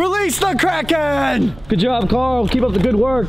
Release the Kraken! Good job, Carl. Keep up the good work.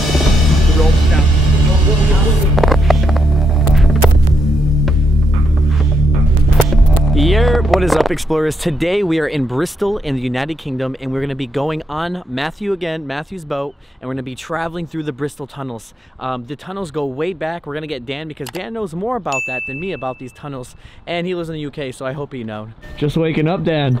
Explorers? Today we are in Bristol in the United Kingdom and we're going to be going on Matthew again, Matthew's boat, and we're going to be traveling through the Bristol tunnels. Um, the tunnels go way back. We're going to get Dan because Dan knows more about that than me about these tunnels, and he lives in the UK, so I hope he knows. Just waking up, Dan.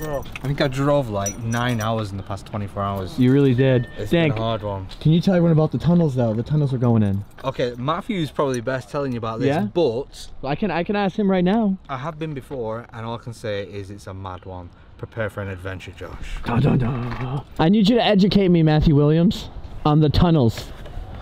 I think I drove like nine hours in the past 24 hours. You really did. It's Dan, been a hard one. can you tell everyone about the tunnels though? The tunnels we're going in. Okay, Matthew's probably best telling you about this, Yeah? but I can I can ask him right now. I have been before, and all I can say is it's a mad one. Prepare for an adventure, Josh. Dun, dun, dun. I need you to educate me, Matthew Williams, on the tunnels.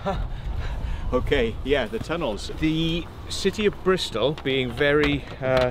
Okay, yeah, the tunnels. The city of Bristol, being very uh,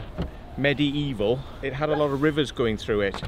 medieval, it had a lot of rivers going through it.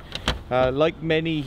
Uh, like many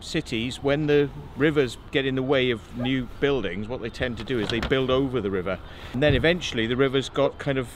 cities, when the rivers get in the way of new buildings, what they tend to do is they build over the river. And then eventually the rivers got kind of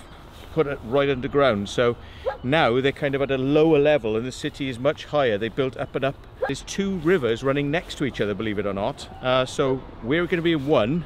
put right underground. So now they're kind of at a lower level and the city is much higher. They built up and up. There's two rivers running next to each other, believe it or not. Uh, so we're going to be in one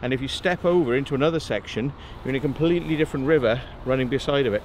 and if you step over into another section you're in a completely different river running beside of it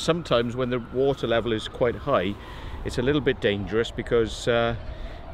sometimes when the water level is quite high it's a little bit dangerous because uh,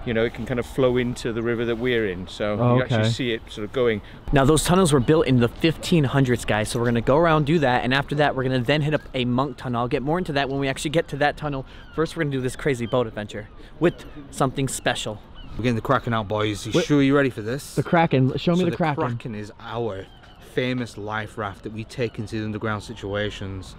you know it can kind of flow into the river that we're in so Oh, you actually see it sort of going Now those tunnels were built in the 1500s, guys. So we're gonna go around, do that, and after that, we're gonna then hit up a monk tunnel. I'll get more into that when we actually get to that tunnel. First, we're gonna do this crazy boat adventure with something special. We're getting the Kraken out, boys. You Wait. sure you're ready for this? The Kraken. Show me So the, Kraken. The Kraken is our famous life raft that we take into the underground situations.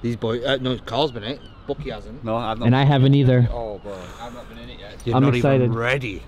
These boys, uh, no, Carl's been in it. Bucky hasn't. No, I've not. And I haven't either. Oh, bro. I've not been in it yet. You're I'm not excited. even ready.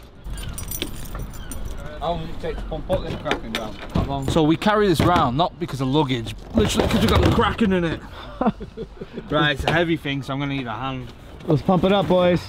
How long does it take to pump up this Kraken down? How long? So we carry this round, not because of luggage, literally because we've got the Kraken in it. right, it's a heavy thing, so I'm going to need a hand. Let's pump it up, boys.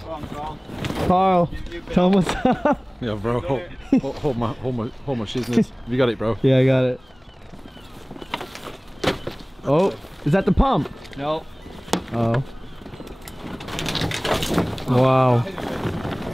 Carl, tell him what's up. Yeah, bro. Hold, hold, hold my, hold my, hold my shizness. You got it, bro. yeah, I got it. Oh, is that the pump? No. Oh. Wow.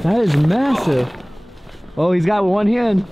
That is massive. Oh, he's got one hand.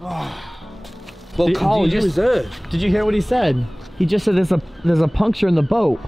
Well, Did- Carl, did you you just- Did you hear what he said? He just said there's a there's a puncture in the boat.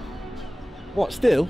What, still?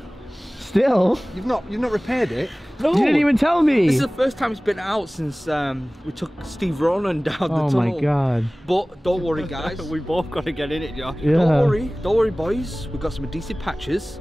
Still? You've not, you've not repaired it? You didn't even tell me. This is the first time it's been out since um, we took Steve Ronan down the tunnel. oh my god. But don't worry, guys. we both got to get in it, Josh. Yeah. Don't worry, don't worry, boys. We've got some adhesive patches.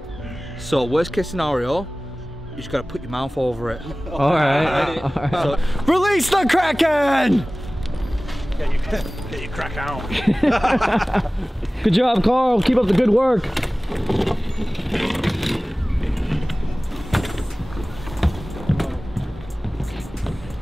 So worst case scenario, you just gotta put your mouth over it. All right. All right. So Release the Kraken! get your, get your crack out Good job, Carl. Keep up the good work.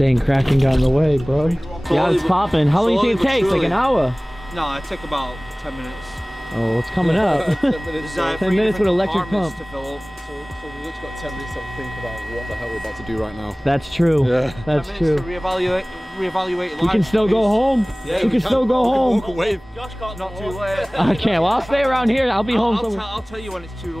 Dang, Kraken got in the way, bro. Yeah, it's popping. How long do you think it takes? Like an hour? no, it took about ten minutes. Oh, it's coming up. There's, uh, 10 minutes with different electric pump. to fill up. So, so we literally got 10 minutes to think about what the hell we're about to do right now. That's true. Yeah. That's 10 true. to reevaluate, reevaluate We can still go home. Yeah, we can still go home. Walk away. Josh got not too late. I can't. Well, I'll stay around here. I'll be I'll, home I'll, I'll tell you when it's too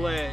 late.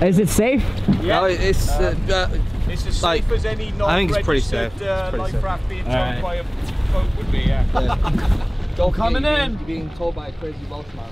Is it safe? No, it's uh, uh, it's as Like, safe as any I think it's pretty safe. uh, It's pretty life safe. raft being Alright. towed by a boat would be yeah don't Coming forget, in. You're being, you're told by a crazy boss man.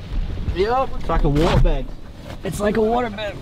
Yep. It's like a waterbed. It's like a waterbed.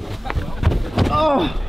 Oh.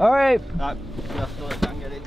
All right. That, I can get it.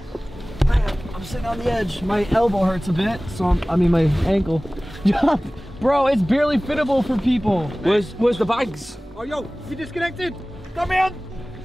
I'm sitting on the edge. My elbow hurts a bit, so I'm, I mean my ankle. Bro, it's barely fittable for people. Where's, where's the bags? Oh, yo, you disconnected? Come in!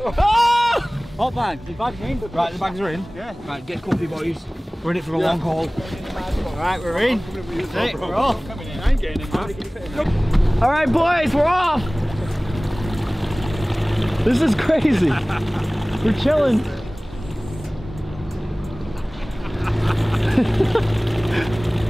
Oh! Hot bag, the bag's in. Right, the bags are in. Yeah. Right, get comfy, boys. We're in it for a long haul. Right, we're in. That's it, we're off. I ain't getting in. All right, boys, we're off. This is crazy. we're chilling.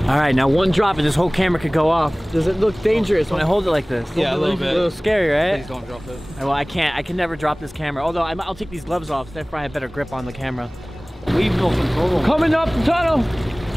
All right, now one drop and this whole camera could go off. Does it look dangerous when I hold it like this? Yeah, a little bit. A little scary, right? Please don't drop it. Well, I can't. I can never drop this camera. Although I'm, I'll take these gloves off, so therefore I have better grip on the camera. We've no control. Coming up the tunnel.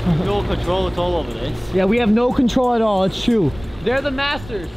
No control at all over this. Yeah, we have no control at all. It's true. They're the masters.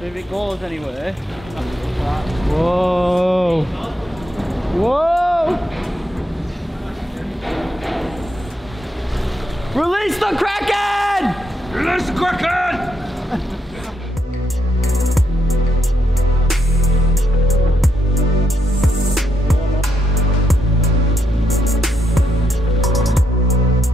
If it goes anywhere. Whoa. Whoa. Release the Kraken! Release the Kraken!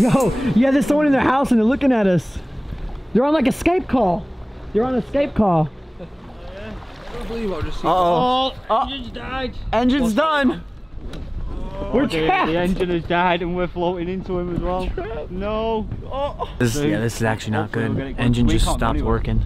Yo, yeah, there's someone in their house and they're looking at us. They're on like a Skype call. They're on a Skype call. Uh-oh. Oh, engine's died. Engine's done. We're The, trapped. the engine has died and we're floating into him as well. No. Oh. This, yeah, this is actually not good. we'll get it going. Engine just stopped anywhere. working.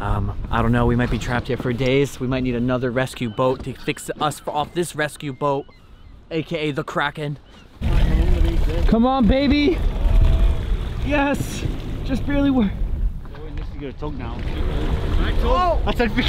Um, I don't know. We might be trapped here for days. We might need another rescue boat to fix us for, off this rescue boat, aka the Kraken. Come on, baby. Yes. Just barely work. This is gonna tug now. Oh! I said pick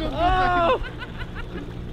Oh.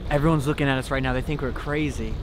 Everyone's looking at us right now. They think we're crazy.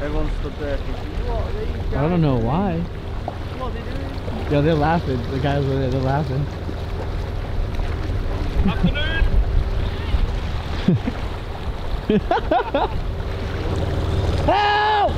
Everyone stood there thinking, what are these I don't know why. What are they doing? Yeah, they're laughing. The guys over there, they're laughing. Afternoon! Help!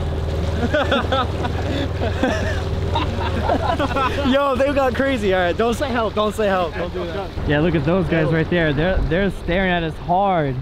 Yo, they got crazy. All right, don't say help. Don't say help. Don't do that. Yeah, look at those guys right there. They're they're staring at us hard.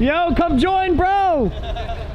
Yo, come join, bro.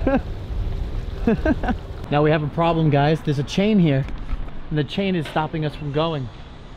now we have a problem, guys. There's a chain here, and the chain is stopping us from going.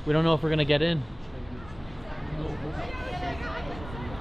We don't know if we're gonna get in.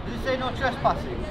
Did it say no trespassing?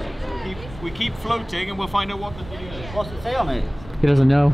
Keep, we keep floating and we'll find out what the deal is. What's it say on it? He doesn't know.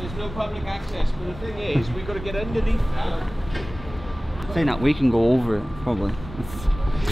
There's no public access, but the thing is, we've got to get underneath now. Saying that we can go over it, probably.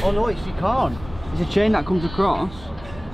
oh no, it's you can't. It's a chain that comes across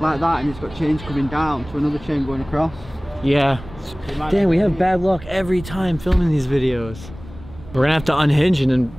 like that, and it's got chains coming down to another chain going across. Yeah. Damn, we have bad luck every time filming these videos. We're gonna have to unhinge and then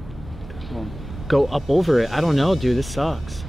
go up over it. I don't know, dude. This sucks.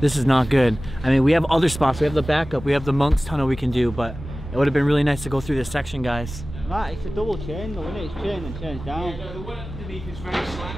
This is not good. I mean, we have other spots. We have the backup. We have the Monk's Tunnel we can do, but it would have been really nice to go through this section, guys. Right, it's a double chain though, isn't it? It's chain and chains down. the one underneath is very slack.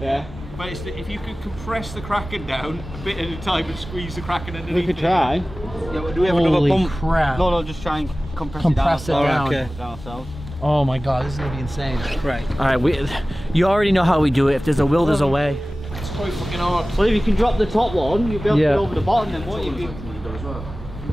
Yeah. But it's the, if you could compress the Kraken down a bit at a time and squeeze the Kraken underneath. We could it. try. Yeah, but do we have another Holy pump? crap. No, no, just try and compress, Compress it it down. down. ourselves. Down ourselves. Oh my god, this is gonna be insane. Right. All right, we, you already know how we do it. If there's a will, there's a way. It's quite fucking hard. Well, if you can drop the top one, you'll be able Yeah. to get over the bottom then, won't you?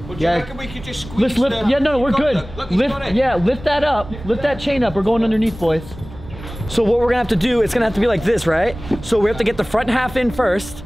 But do Yeah. you reckon we could just squeeze Let's lift. the... Yeah, no, we're good. it. Look, lift. Yeah, lift that up. Lift that chain up. We're going underneath, boys. So what we're gonna have to do? It's gonna have to be like this, right? So we have to get the front half in first,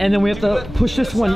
and then we have to push this one,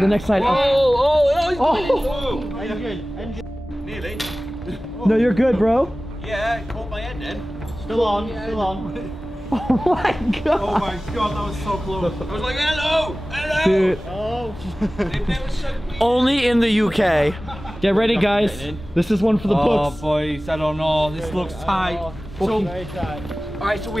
the next side up. Oh, oh, Oh, oh. oh engine, engine. Nearly. Eh? no, you're good, bro. Yeah, caught my head then. Still on, still on. Oh my god. Oh my god, that was so close. I was like, hello, hello. Dude, Oh. They've never sunk me. only in the UK. Get ready, guys. This is one for the Oh, books. boys, I don't know. This looks tight. So, Very tight. all right, so we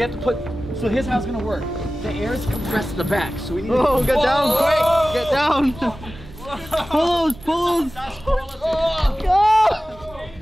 have to put. So here's how it's gonna work. The air is compressed to the back, so we need. To. Oh, get down, Whoa. quick! Get down! pull us, pull us!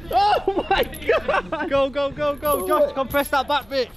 Oh, oh my god! Go, go, go, go! Josh, compress that back bit!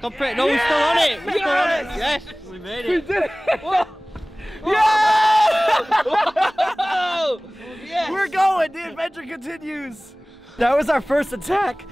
Compress. No, we're still on it! We're still on it! Yes! We made it! We did it! Yeah! We're going. The adventure continues. That was our first attack.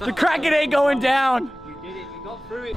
The Kraken ain't going down. We did it, we got through it.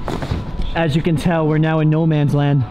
As you can tell, we're now in no man's land.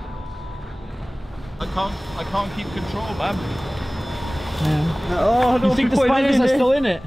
I can't, I can't keep control, man. Yeah. Oh, You think the spiders are still in it?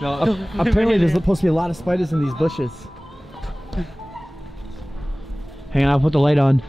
No. Oh, apparently, there's supposed to be a lot of spiders in these bushes. Hang on, I'll put the light on.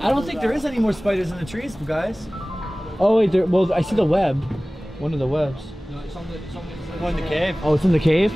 I don't think there is any more spiders in the trees, guys. Oh wait, there. Well, I see the web. One of the webs. One in the cave. Oh, it's in the cave.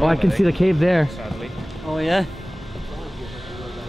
Oh, I can see the cave there. Sadly. Oh yeah.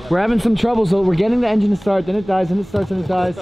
We're having some trouble, so we're getting the engine to start, then it dies, then it starts, then it dies.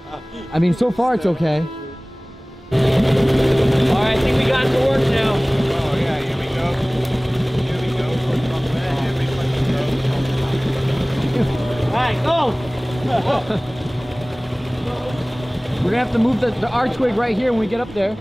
I mean, so far it's okay. Alright, I think we got it to work now. Oh yeah, here we go. Here we go. Here we go. Alright, go! We're gonna have to move the, the arch twig right here when we get up there.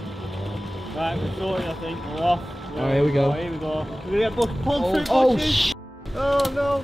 Right, we're sorted, I think. We're off. Alright, here we go. Here we go. We're gonna get bu- pulled through Oh, bushes. sh! Oh no.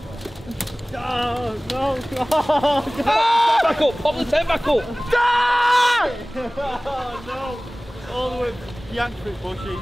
Oh no. Back up, pop the tent back up. Ah! oh no. All the way yanked through bushes.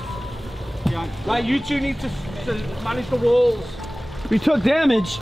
Yanked. Right, you two need to, to manage the walls. We took damage.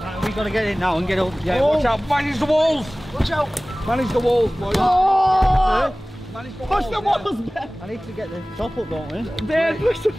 Right, we gotta get in now and get up. Yeah, watch out, manage the walls. Watch out. Manage the walls, boys. Oh! Manage the Push walls. the walls back! I need to get the top up, don't we? Dan, push the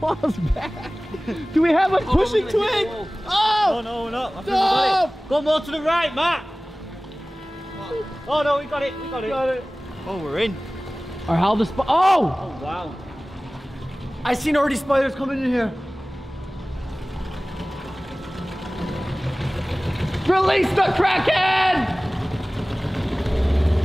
walls back! Do we have a oh, pushing twig? Oh Oh! no, we're not. I think No! got it. Go more to the right, Matt. Oh no, we got it. We got it. Oh, we're in. Or how the sp- Oh! Oh wow. I seen already spiders coming in here. Release the Kraken!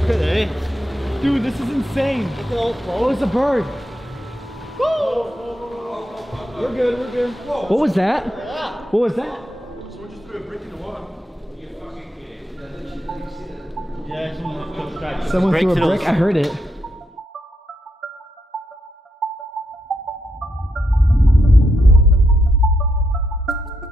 Look at this. Dude, this is insane. Look at all Oh, it's a bird. We're good, we're good. What was that? What was that? Someone just tried to Someone threw a brick. I heard it.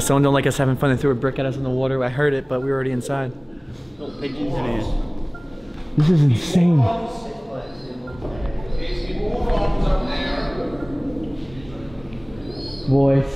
Yeah, someone don't like us having fun. They threw a brick at us in the water. I heard it, but we were already inside. Little pigeons in here. This is insane. Boys,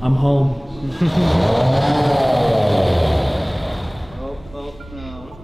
I'm home. Oh, oh, no.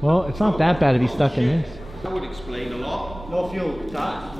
Well, it's not that bad to be stuck in this. That would explain a lot. No fuel attached.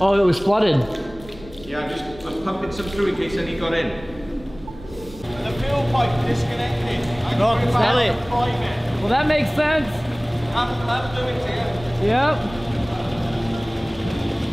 Oh, it was flooded. Yeah, just I'm pumping some through in case any got in. The fuel pipe disconnected. I No, I can smell it. Well, that makes sense. That'll, that'll do it to you. Yep.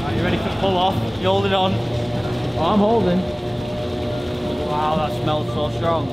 Are you ready for the pull off? You holding on? Oh, I'm holding. Wow, that smells so strong.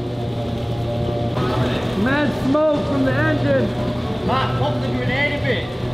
Mad smoke from the engine. Matt, pop the grenade a bit.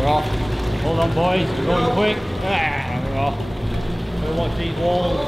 We're off. Hold on, boys. We're going quick. Ah, we're off. We'll watch these walls.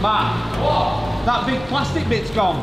Matt, that big plastic bit's gone.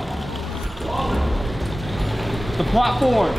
The platform.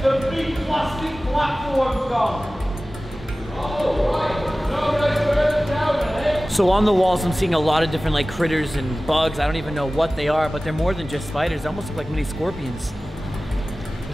The big plastic platform's gone. So on the walls, I'm seeing a lot of different like critters and bugs. I don't even know what they are, but they're more than just spiders. They almost look like mini scorpions.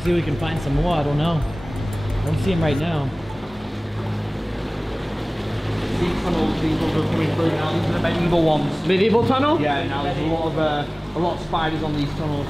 Let's see if we can find some more. I don't know. I don't see them right now. These tunnels, these ones are coming through now. These are the medieval ones. Medieval tunnel? Yeah, now there's a lot of uh, a lot of spiders on these tunnels.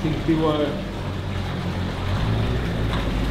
Seems to be where.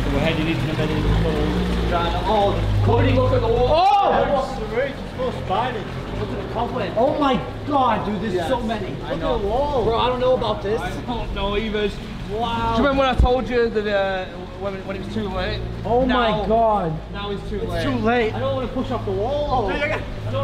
So we're heading into the middle of the tunnel. Trying to, oh, Cody, look at the wall. Oh! What's the roof? It's full spiders. Look at the cobweb. Oh my god, dude, there's so many. Look at the wall. Bro, I don't know about this. I don't know either. Do you remember when I told you that uh, when, when it was too late? Oh Now- my god. Now it's too late. Too late. I don't want to push off the wall.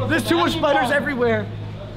There's too much spiders everywhere.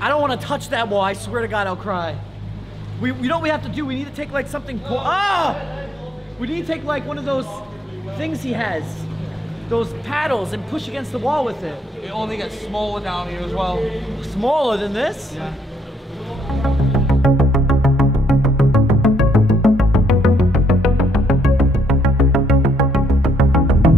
I don't want to touch that wall. I swear to God, I'll cry. We, you know what we have to do? We need to take like something. Po- ah! We need to take like one of those things he has, those paddles, and push against the wall with it. It only gets smaller down here as well. Smaller than this. Yeah.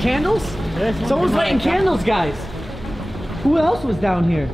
Candles? Someone's lighting candles, guys. Who else was down here?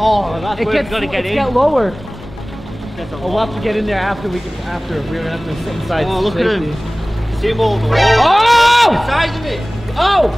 Oh, that's It gets, to get it in. get lower. Oh, we'll have to get in there after we after. We're gonna have to sit inside. Oh, look at him. See him all the way. Oh! Size of it. Oh!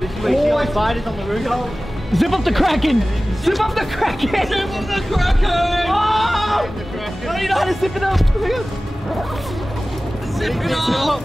This is where you see the spiders on the roof. Zip up the Kraken! Zip up the Kraken! Zip up the Kraken! Oh! Oh, you know how to zip it up? Zip it up!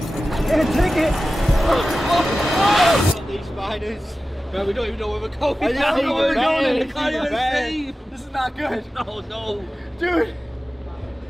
Yeah, take it! oh These spiders. Man, we don't even know where we're going. I don't know where we're going. We can't even Bad. see. This is not good. Oh no. Dude!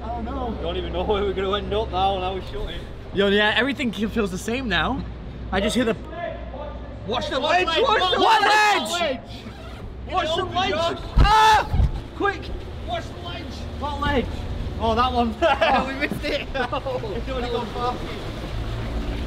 Oh no. Don't even know where we're going to end up now. Now we're shooting. Yo, yeah, everything feels the same now. I just hear the. Watch the ledge. ledge? Watch What the ledge? Ledge. Watch the ledge. Ah! Quick! Watch the ledge. What ledge? Oh, that one. we missed it. it's only gone far.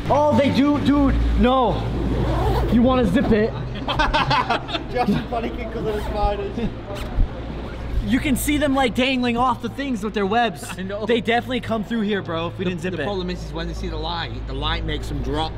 Oh, they do, dude. No. You want to zip it? Josh is panicking because of the spiders. You can see them like dangling off the things with their webs. I know. They definitely come through here, bro. If we didn't zip the it. The problem is, is when they see the light, the light makes them drop.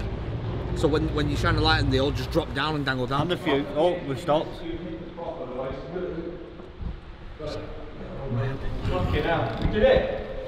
So when, when you shine the light and they all just drop down and dangle down. And a few. Oh, we've stopped.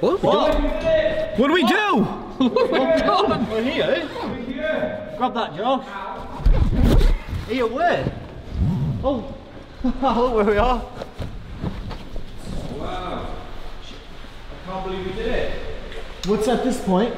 What? What What do we do? We're here. Grab that, Josh. Here, where? Oh, look oh, where we are. Wow. I can't believe we did it. What's at this point?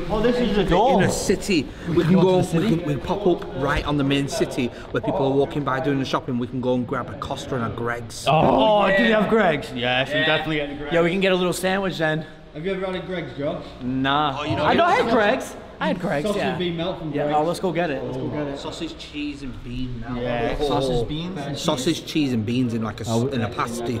Oh, this is the door. In a city, we can go. We can, we can pop up right on the main city where people are walking by doing the shopping. We can go and grab a Costa and a Greggs. Oh, oh do you have Greggs? Yes, we definitely get the Greggs. Yeah, we can get a little sandwich then. Have you ever had a Greggs, Josh? Nah. Oh, you know- I know I had Greggs. I had Greggs, Sausage yeah. bean melt from Yeah, oh, let's go get it. Let's go get it. Sausage, cheese, and bean. Now. Yeah, Oh. sausage, beans, and Sausage, cheese, and beans in like a s- oh, in a pasty.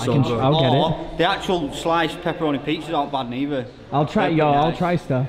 I can- good. I'll get it. Oh, The actual sliced pepperoni pizzas aren't bad neither. I'll try, yo, I'll try stuff.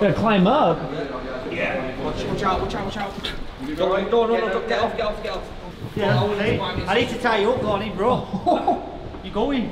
Gotta climb up. Yeah. Watch out! Watch out! Watch out! No, no, no, no! Get off! Get off! Get off! Yeah, I need, I need to tie you up, go on in, bro. you going?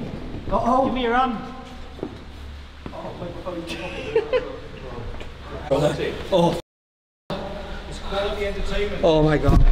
Uh-oh. Give me your hand. Oh. Oh. oh It's quality entertainment. Oh my god.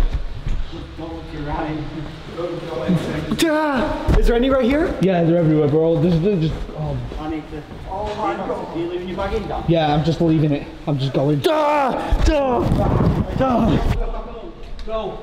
Is there any right here? Yeah, they're everywhere, bro. This is just. Oh. I need to. Oh my god. Are you leaving your bag in, Dan? Yeah, I'm just leaving it. I'm just going. Duh! Duh! Duh! Go.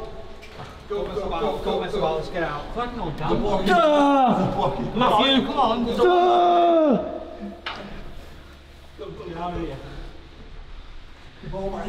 Go, go, go, go, mess about, let's get out. Duh! Matthew, come on. Duh!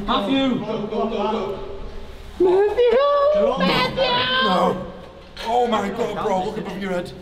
Matthew. Matthew. No! Oh my god, bro, look above your head.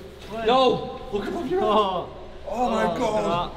No. Look above your head. Oh, Oh my oh, god.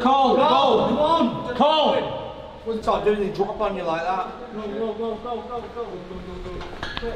Cole, Cole, come on. Cole. What's start doing the drop on you like that? Go, go, go, go, go, go, go, go.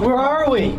Where are we?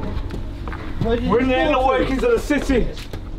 We're in the inner workings of the city.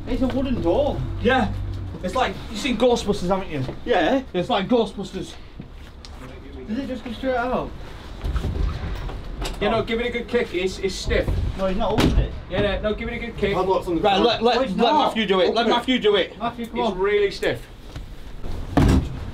It's a wooden door. Yeah. It's like, you've seen Ghostbusters, haven't you? Yeah. It's like Ghostbusters. Does it just go straight out? You know, give it a good kick. It's, it's stiff. No, he's not opening it. Yeah, no, no, give it a good kick. Padlocks on the Right, front. let, let, No, let. Matthew do it. Let Matthew do it. Matthew, come It's on. really stiff.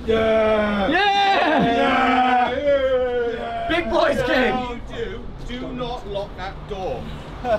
Yeah! Yeah! Yeah. Big boys game! do, do not lock that door. Do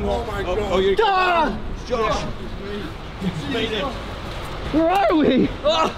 not, oh my god. Oh, you Duh! Josh. Made it. Where are we? Oh,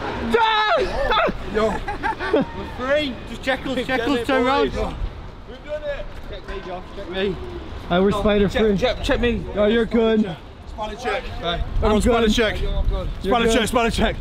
Three. Just check us, check Get us, it, turn round. boys. We've done it. Check me, Josh, check me. I we're spider free. Check, check, check me. Oh, you're good. Spider check. I'm Everyone, spider good. check. You're Spider good. check, spider check.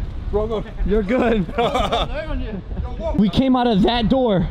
You're good. we came out of that door.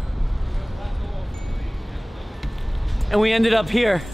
And we ended up here.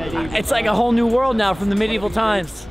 It's like a whole new world now from the medieval times.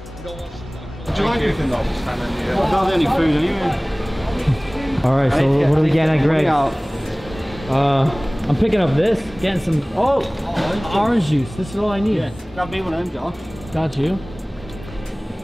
Do you like anything though? Not any food anyway. All right, so what are we getting at Greg? Out. Uh, I'm picking up this, getting some, oh, orange juice. This is all I need. Yeah. Grab me one of them, Josh. Got you.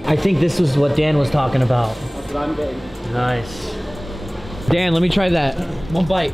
I think this was what Dan was talking about. That's what I'm getting. Nice. Dan, let me try that. One bite.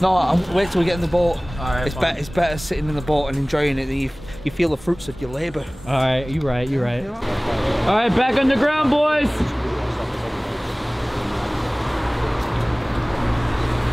No, I'll wait till we get in the boat. Alright, it's fine. better. It's better sitting in the boat and enjoying it than you, you feel the fruits of your labour. All right, you're right, you're right. All right, back on the ground, boys.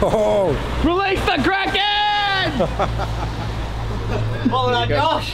Oh, Release the Kraken! Oh my gosh!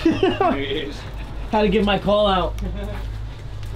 How to give my call out.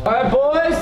All right, boys.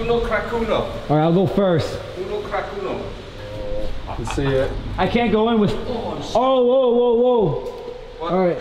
Uno cracuno. All right, I'll go first. Uno cracuno. I can see it. I can't go in with. Oh, whoa, whoa, whoa. All right.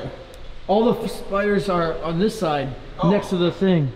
All the spiders are on this side, oh. next to the thing.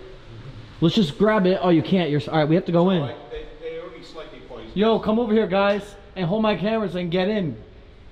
Let's just grab it. Oh, you can't. You're. All right, we have to go in. They, they're slightly poisoned. Yo, come over here, guys, and hold my cameras and get in.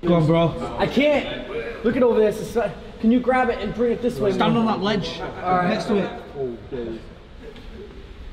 Go on, bro. I can't. Look at over there. It's a- Can you grab it and bring it this way? Stand man? on that ledge next to it.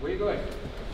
Where are you going?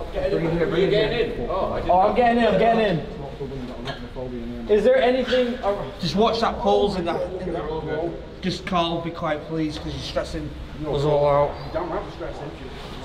Are you getting in? Oh, I didn't Oh, I'm getting in. I'm getting in. Is there anything? Just watch that poles in that. In that. Just Carl, be quiet, please, because you're stressing us all out. You don't have to stress it.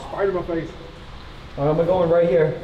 Spider in my face. All right, I'm going right here.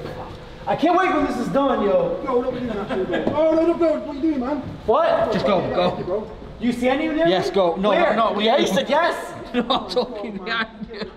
I can't wait when this is done, yo. No, not doing that. Oh, no, no, no. What are you doing, man? What? Just go, go. Bro. Do you see any of them? Yes, go. No, Where? no, we- Yeah, he said yes. No, I'm talking oh, behind you.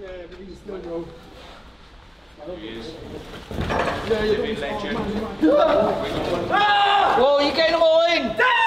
Yeah, but he's still, bro. Ah! Whoa, you're getting them all in.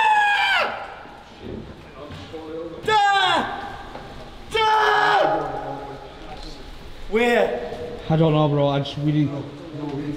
Where? I don't know, bro. I just really.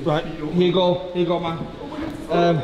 Right, here you go. Here you go, man. Um,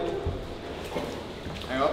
Hang on.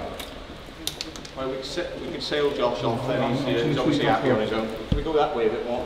Well, we can, sa- we can sail Josh off then. He's, uh, he's obviously happy on his own. Can we go that way a bit more?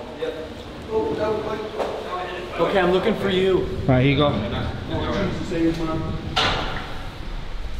Okay, I'm looking for you. right, here you go.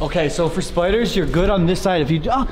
Okay, so for spiders, you're good on this side. If you ah,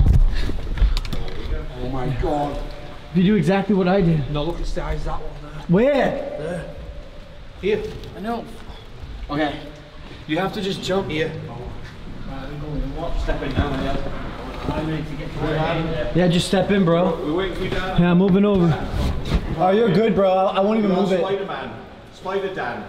Oh my god. If you do exactly what I did. No, look, it's the eyes that one there. Where? There. Here. I know. Okay. You have to just jump Here. Step in now, yeah. Yeah, just step in, bro. We're waiting for you, Dan. Yeah, moving over. Oh, you're good, bro. I I won't even move it. Spider-Man. Spider Dan.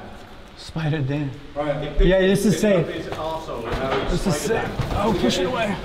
Spider Dan. Right. Yeah, this is safe. His arsehole, and now he's This is safe. Oh, push it away.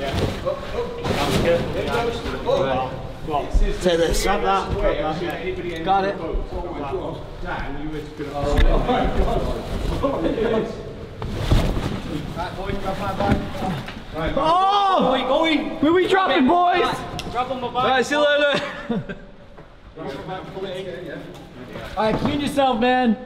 Oh, oh. Take this. Grab that. Got it. Dan, you were gonna. Oh! Where you going? Where we dropping, boys? Grab on my back. Alright, see you later. Alright, clean yourself, man.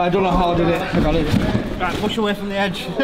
I don't know how I did it. I got it. Right, push away from the edge.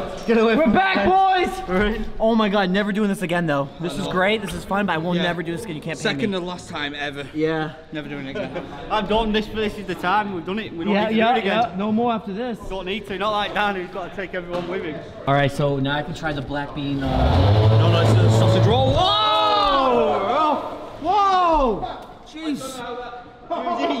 Get away We're from back, boys! the edge. Oh my god, never doing this again though. This is great, this is fun, but I will Yeah. never do this again. You can't pay Second me. and last time ever. Yeah. Never doing it again. I've done. This, this is the time. We've done it. We don't Yeah, need to yeah, do it again. yeah. No more after this. Don't need to. Not like Dan, who's got to take everyone with him. All right, so now I can try the black bean. Uh... No, no, it's the sausage roll. Whoa! Whoa! Jeez. Using,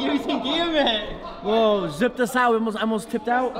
using gear. Whoa! Zip this out. We almost, almost tipped out.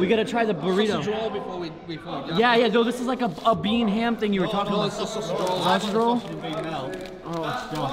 We gotta try the burrito. Draw before we before we Yeah, yeah. No, this is like a, a bean ham thing you were talking No, about. it's just sausage roll. Sausage roll.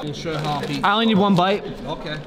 We'll show half each. I only need one bite. Okay.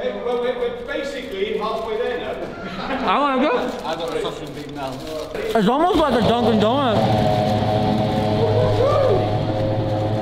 Hey, well, we're, we're basically halfway there now. I wanna go. I got the sausage big mel. It's almost like a Dunkin' Donut.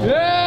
Yeah!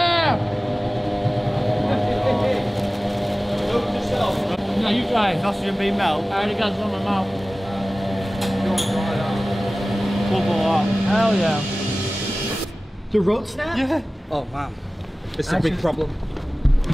No. Sausage and bean mel. I already got some in my mouth. Bubble. Hell yeah. The road snap? Yeah. Oh man, it's a big problem.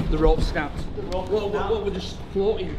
The rope snapped. Whoa, whoa, whoa, we're just floating.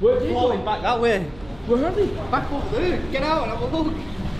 Where's he Floating back that way. Where are they? Back over there. Get out and have a look.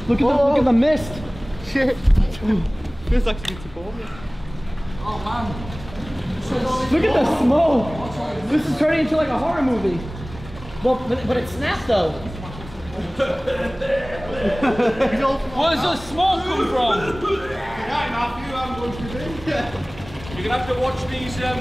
Look at the look at the oh. mist. Shit. Feels like something to bore me. Oh man. Look at the smoke. This is turning into like a horror movie. Well, but, but it snapped though. Where does the smoke come from? You're gonna have to watch these, um,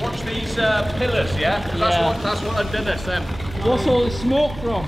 watch these uh, pillars, yeah? 'Cause That's Yeah. what that's what undone us. Um. What's all the smoke from?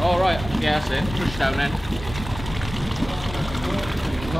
All right, yeah, that's it. Push down then.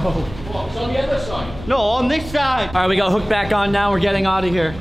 Oh. What's on the other side? No, on this side. All right, we got hooked back on now. We're getting out of here.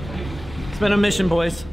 It's been a mission, boys.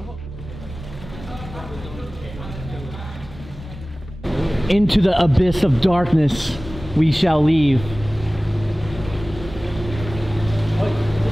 Into the abyss of darkness we shall leave.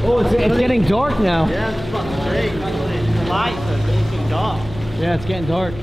Oh, it's, it's getting dark now. Yeah, it's fucking great. The lights are getting dark. Yeah, it's getting dark.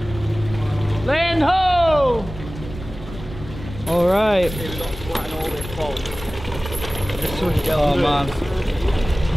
Land ho! All right. Oh man.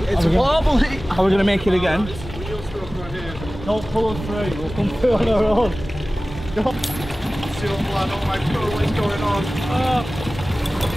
It's wobbly. Are we gonna make it again? Don't pull us through. We'll come through on our own.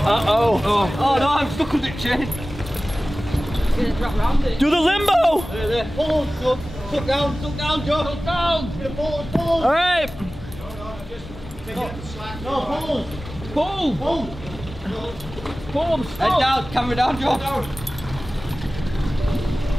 Uh-oh. Oh no, I'm stuck on the chain. Do the limbo! There, there. Pull us, look. Stuck down, stuck down, Joe. Stuck down. Pull pull. All right. No, pull us. Pull. Pull. Pull. Head down, camera down, Joe. Down.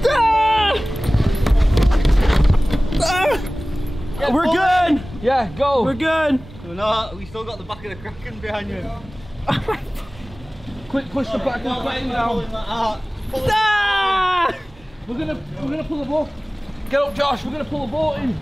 Ah! Ah! We're pull good. Yeah, go. We're good. No, we still got the back of the Kraken behind you. Quick, push the back of the Kraken down. pulling that out. Pull it. Ah! We're gonna, we're gonna pull the boat. Get up, Josh. We're gonna pull the boat in.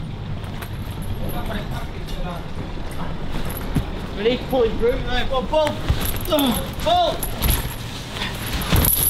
We need to pull it through. Right, go on, pull. Pull.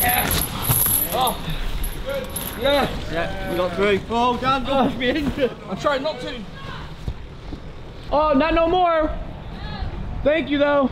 Yeah. Oh. Yeah. Yeah, we got through. Oh, Dan, don't push me in. I'm trying not to. Oh, not no more. Thank you, though.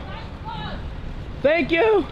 Thank you.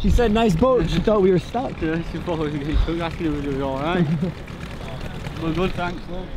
She said, nice boat. She thought we were stuck. Yeah, she probably was getting stuck. Asking if we were alright. We're good, thanks, love.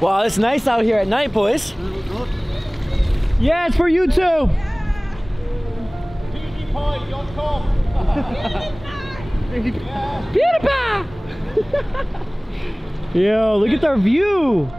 Wow, it's nice out here at night, boys. Yeah, it's for YouTube. PewDiePie! Yo, look at our view.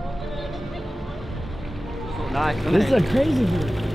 Nice, This is a crazy view.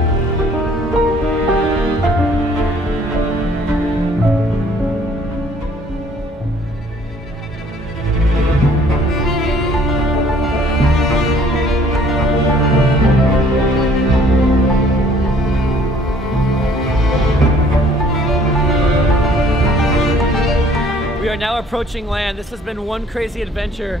Approaching land. This has been one crazy adventure.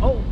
Oh.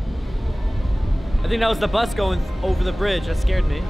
I think that was the bus going over the bridge. That scared me.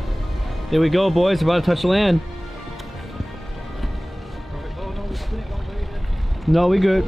There we go, boys. About to touch land. No, we good.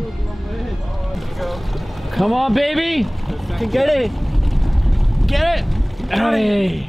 Come on, baby. You can get it. Get it. Hey.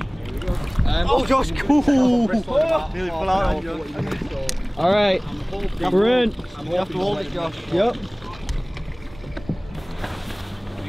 Um, oh, Josh, cool. Nearly fell out on Josh. All right. We're in. You have to hold it, Josh. Yep.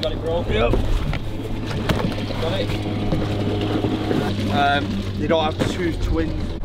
You got it, bro? Yep. Got it. Um, you don't have to choose twins.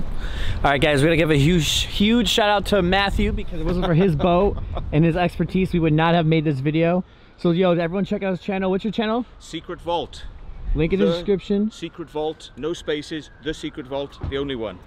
All right, guys, we're gonna give a huge, huge shout out to Matthew because it wasn't for his boat and his expertise, we would not have made this video. So, yo, everyone check out his channel. What's your channel? Secret Vault. Link in the The- description. Secret Vault, no spaces, The Secret Vault, the only one.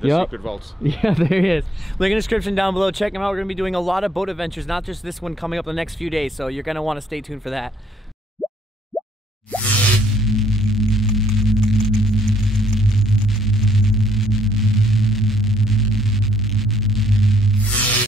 The Yup. Secret vaults. Yeah, there he is. Link in the description down below. Check him out. We're gonna be doing a lot of boat adventures, not just this one coming up the next few days. So you're gonna want to stay tuned for that.